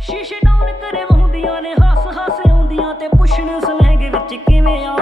ਸ਼ੀਸ਼ੇ ਡਾਊਨ ਕਰੇ ਵਹੁੰਦੀਆਂ ਨੇ, ਹੱਸ ਹੱਸ ਆਉਂਦੀਆਂ ਤੇ ਪੁੱਛਣ ਸਲੈਂਗ ਵਿੱਚ ਕਿਵੇਂ ਆ?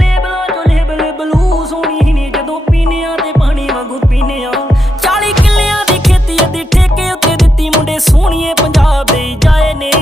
ਲੇਬਲਾਂ ਚੋਂ ਲੇਬਲ ਬਲੂ ਸੋਣੀ ਹੀ ਨਹੀਂ ਜਦੋਂ ਪੀਨੇ ਆ ਤੇ ਪਾਣੀ ਵਾਂਗੂ ਪੀਨੇ ਆ। 40 ਕਿੱਲਿਆਂ ਦੀ ਖੇਤੀ ਅੱਧੀ ਠੇਕੇ ਉੱਤੇ ਦਿੱਤੀ, ਮੁੰਡੇ ਸੋਹਣੀਏ ਪੰਜਾਬ ਦੇ ਜਾਏ ਨੇ।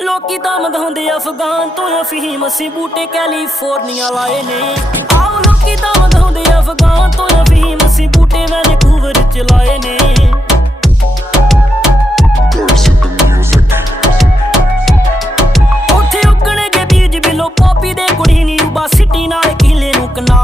ਲੋਕੀ ਤਾਂ ਮੰਗਾਉਂਦੇ, ਅਫਗਾਨ ਤੋਂ ਅਫੀਮ ਅਸੀਂ ਬੂਟੇ ਕੈਲੀਫੋਰਨੀਆ ਲਾਏ ਨੇ।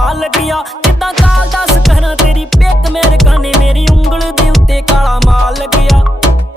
ਨੂੰ ਕਨਾਲ ਲੱਗਿਆ ਕਾਲ ਦੱਸ ਕਰਾਂ ਤੇਰੀ ਪਿੱਕ ਮੇਰੇ ਕਾਨੇ, ਮੇਰੀ ਉਂਗਲ ਦੇ ਉੱਤੇ ਕਾਲਾ ਮਾਲ ਲੱਗਿਆ।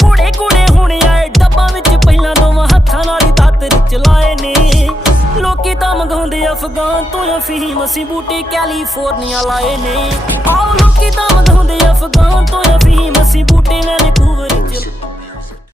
ਕੁੜੇ ਕੁੜੇ ਹੁਣ ਆਏ, ਡੱਬਾਂ ਵਿੱਚ ਪਹਿਲਾਂ ਦੋਵਾਂ ਹੱਥਾਂ ਨਾਲ ਹੀ ਦਾਤਰ ਚਲਾਏ ਨੇ। ਲੋਕੀ ਤਾਂ ਮੰਗਾਉਂਦੇ ਅਫਗਾਨ ਤੋਂ ਅਫੀਮ, ਅਸੀਂ ਬੂਟੇ ਕੈਲੀਫੋਰਨੀਆ ਲਾਏ ਨੇ।